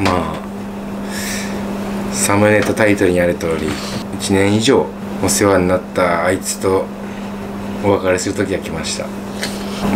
まあサムネとタイトルにある通り1年以上お世話になったあいつとお別れする時が来ました。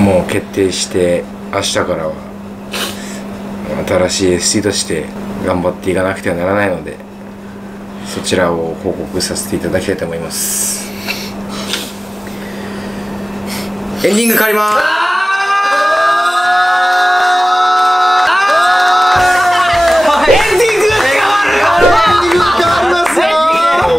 もう決定して明日からは新しい SC として頑張っていかなくてはならないのでそちらを報告させていただきたいと思います。エンディング変わります。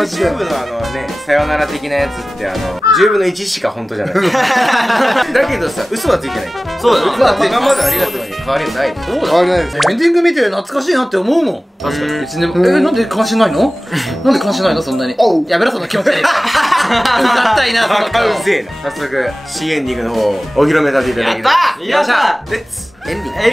マジで。YouTube のあのねさよなら的なやつってあの10分の1しか本当じゃない。だけどさ嘘はついてない。そうだまあ今までありがとうに変わりはない。です変わりないです。エンディング見て懐かしいなって思うもん。確かに。一年もえなんで関心ないの？なんで関心ないの？そんなに。やめろその気持ち悪い歌ったいなそのあうぜえな。早速 C エンディングの方をお披露目させていただきます。よっしゃレッツエンディング。エン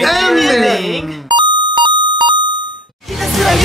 ディング。ひたすら夢へ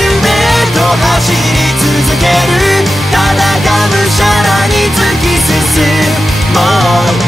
と走り続ける。ただがむしゃらに突き進もう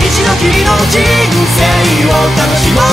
一度きりの人生を楽しもう。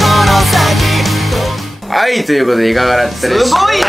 この先。はいということでいかがだったでしょうか？すごいな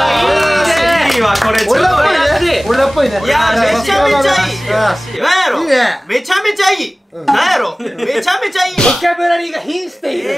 ーいいね。いいわこれ。ちょっと俺らっぽいね。俺らっぽいね。いやーめちゃめちゃいい。なんやろ？いいねめちゃめちゃいい。なんやろ？めちゃめちゃいいわ。キャブラリーが瀕している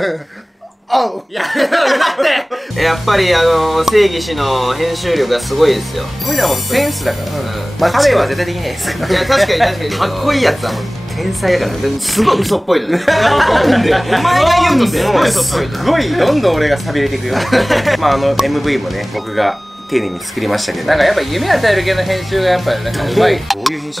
あう。やめろだってやっぱりあの正義氏の編集力がすごいですよ。これはもうセンスだから。まあ彼は絶対できないですから。いや確かに確かに。かっこいいやつはもう天才やからすごい嘘っぽいのね お前が言うとすごい嘘っぽいすごいどんどん俺が寂れていくよ。まああの MV もね僕が丁寧に作りましたけど。なんかやっぱ夢与える系の編集がやっぱりなんかうまい。どういう編集？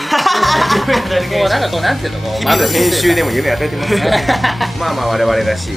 もうなんかこうなんていうのこう 日々の編集でも夢与えてますね。まあまあ我々らし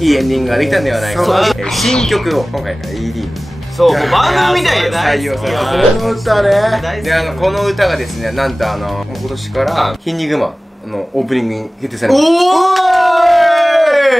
いいいエンディングができたんではないか。とえー新曲を今回から ED に。そうもう番組みたいよ。採用されこの歌ね。であのこの歌がですねなんとあの今年から「筋肉マン」のオープニングに決定されましお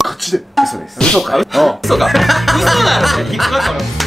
こっちでた嘘です。嘘か嘘か。嘘だろ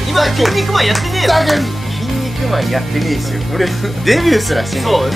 今筋肉マンやってねえよ。だけに筋肉マンやってねえし俺デビューすらしてねそう。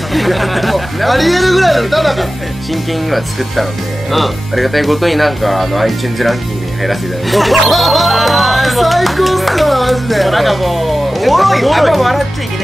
ありえるぐらいの歌だから。真剣に今作ったので、うありがたいことになんかあの iTunes ランキングに入らせていただいて。最高っすわマジで。なんかもうおもろいよあんま笑っちゃいけ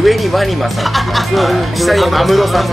上にワニマさん。下にマムロさん。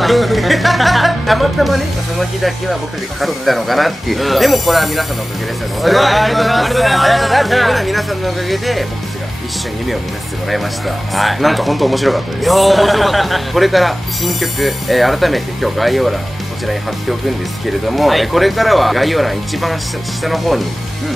たまたまねその日だけは僕たちが勝ったのかなっていう、うんでもこれは皆さんのおかげですよねすごいありがとうございます。ありがとうございます皆さんのおかげで僕たちが一緒に夢を見させてもらいました、なんか本当面白かったです。いやー面白かったねこれから新曲、えー改めて今日概要欄こちらに貼っておくんですけれども、はい。えーこれからは概要欄一番下下の方に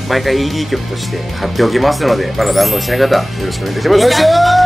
毎回 ED 曲として貼っておきますのでまだダウンロードしない方よろしくお願いいたします。よいしょ150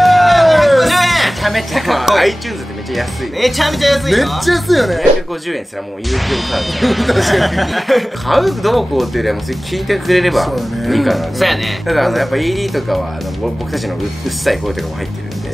めちゃめちゃかっまあ iTunes ってめっちゃ安い。円めちゃめちゃ安いよめっちゃ安いよね。250円すらもう有料カード買うどうこうっていうよりはもうそれ聞いてくれればいいかなそうやね。ただあのやっぱ ED とかはあのぼ僕たちのううっさい声とかも入ってるんで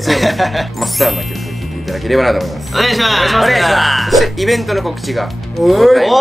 マスターな曲を聴いていただければなと思います。お願いします。お願いします。そしてイベントの告知がおございいま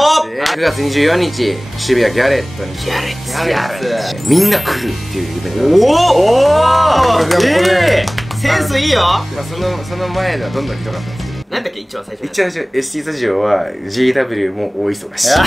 して9月24日渋谷ギャレットにギャレットギャレット。みんな来るっていうイベントなんですおおこれこれセンスいいよ。まあそのその前ではどんどんひどかったんですけど。なんだっけ一番最初一応最初 ST スタジオは GW も大忙し。GW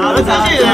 懐かしい。ね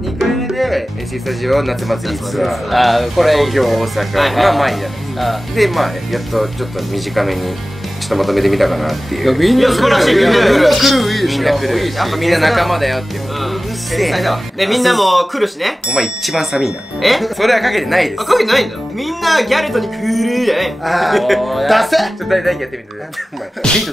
2回目で ST スタジオ夏祭りツアーあーこれ東京大阪が前じゃない。ですかあでまあやっとちょっと短めにちょっとまとめてみたかなってい。うみんな来るみんな来るみんな来るやっぱみんな仲間だよってい。ううんうるせえなでみんなも来るしね。お前一番寒いなえ？それはかけてないです。あかけてないんだ。みんなギャレットに来るじゃない。あおーー出せ。ちょっと大体やってみて。お前ビート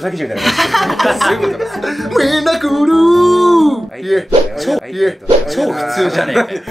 たけしみたいな。そういうことみんな来る。はいいえ超いえ超普通じゃねえかよそ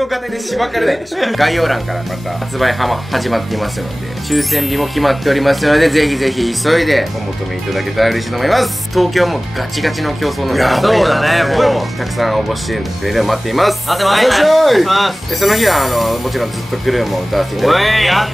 の方でしばかれないでしょ。概要欄からまた発売はま始まっていますので抽選日も決まっておりますのでぜひぜひ急いでお求めいただけたら嬉しいと思います。東京もガチガチの競争のや中そうだねもう。たくさん応募してくれるのを待っています。待ってまいしょい。ますでその日はあのもちろんずっとクルーも歌わせていたおだいていやっ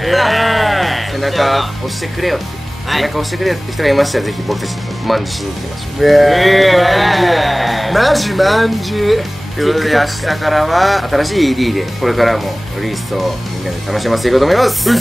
た背中押してくれよって、はい。背中押してくれよって人がいましたらぜひ僕たちとマンジしに行きましょう。えマジマンジということで明日からは新しい ED でこれからもリリースとみんなで楽しませていこうと思います。よし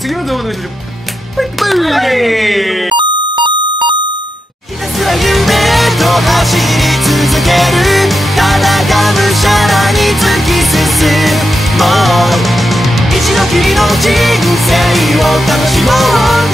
次の動画でお会いしましょうバイバイ一きの人生を楽しも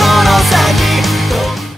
う。